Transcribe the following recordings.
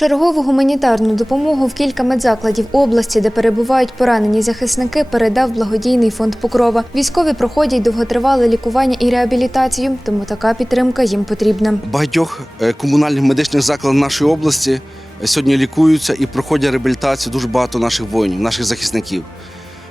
Чергову гуманітарну допомогу в кілька медзакладів області, де перебувають поранені захисники, передав благодійний фонд Покрова. Військові проходять довготривале лікування і реабілітацію, тому така підтримка їм потрібна. Багатьох е, комунальних медичних закладах нашої області е, сьогодні лікуються і проходять реабілітацію дуже багато наших воїнів, наших захисників.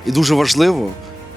І дуже важливо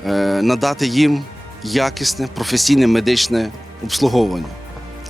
е, надати їм якісне професійне медичне обслуговування,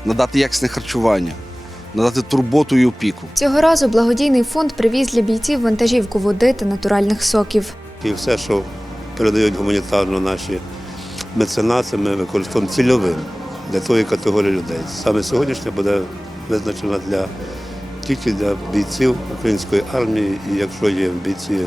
надати якісне харчування, надати турботу і опіку. Цього разу благодійний фонд привіз для бійців вантажівку води та натуральних соків. І все, що передають гуманітарно наші меценати, ми використовуємо цільовим для тої категорії людей. Саме сьогоднішня буде визначена для тільки для бійців української армії, і якщо є бійці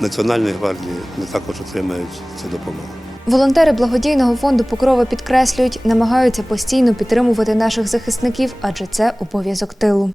Національної гвардії, вони також отримають цю допомогу. Волонтери благодійного фонду Покрова підкреслюють, намагаються постійно підтримувати наших захисників, адже це обов'язок тилу.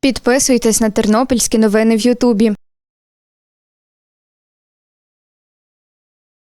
Підписуйтесь на тернопільські новини в Ютубі.